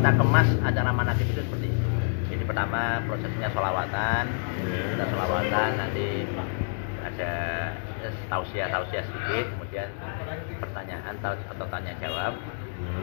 kita kemas acara manasik itu seperti itu. Jadi pertama prosesnya solawatan, kita solawatan nanti ada tausiah tausiah sedikit, kemudian pertanyaan atau tanya jawab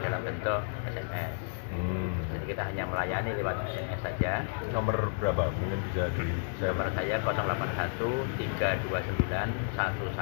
dalam bentuk SMS. Hmm. Jadi kita hanya melayani lewat SMS saja. Nomor berapa? Mungkin bisa di saya Nomor saya 081 329 11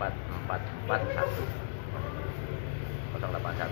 4441.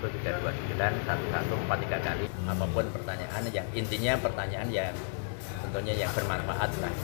081 329 1143 kali. Apa pun pertanyaan yang intinya pertanyaan yang tentunya yang bermanfaat lah.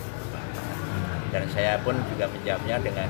Dan saya pun juga menjawabnya dengan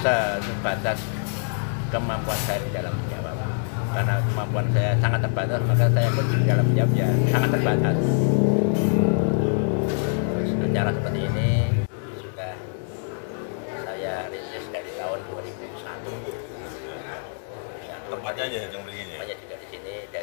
sebatas kemampuan saya di dalam menjawab. Karena kemampuan saya sangat terbatas, maka saya pun di dalam menjawab ya sangat terbatas. Tempatnya aja yang begini. Banyak juga di sini sudah